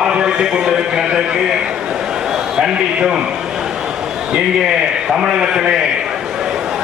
ஆதரித்துக் கொண்டிருக்கிறதற்கு கண்டித்தும் இங்கே தமிழகத்திலே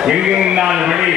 எங்கும் நான் வெளி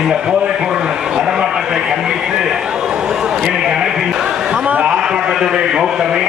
இந்த போதைப் பொருள் நடமாட்டத்தை கண்டித்து எனக்கு அனுப்பி ஆர்ப்பாட்டத்துடைய நோக்கமே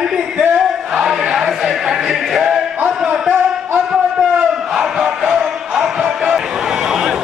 அரசை கண்டித்து ஆர்ப்பாட்டம் ஆர்ப்பாட்டம்.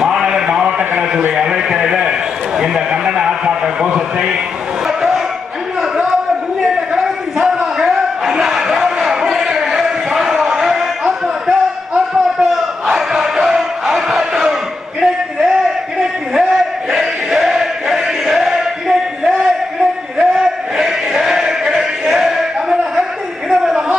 மாநகர் மாவட்ட கழகத்துடைய அவைத்தலைவர் இந்த கண்டன ஆர்ப்பாட்ட கோஷத்தை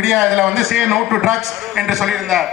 விடியா இதில் வந்து சே நோ டு ட்ரக்ஸ் என்று சொல்லியிருந்தார்.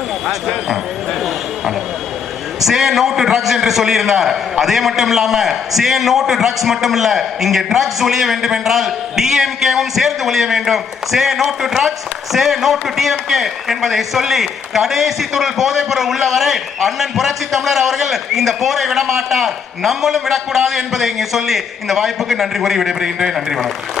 சே நோ டு ட்ரக்ஸ் என்று சொல்லியிருந்தார். அதே மட்டும் இல்லாம சே நோ டு ட்ரக்ஸ் மட்டும் இல்ல இங்க ட்ரக்ஸ் ஒழிய வேண்டும் என்றால் டிஎம்கேவும் சேர்ந்து ஒழிய வேண்டும். Say no to drugs say no to DMK என்பதை சொல்லி கடைசி துருள் போதைப் பொருள் உள்ளவரை அண்ணன் புரட்சி தமிழர் அவர்கள் இந்த போரை விடமாட்டார். நம்மளும் விடக்கூடாது என்பதை இங்கே சொல்லி இந்த வாய்ப்புக்கு நன்றி கூறி விடைபெறுகின்றேன். நன்றி வணக்கம்.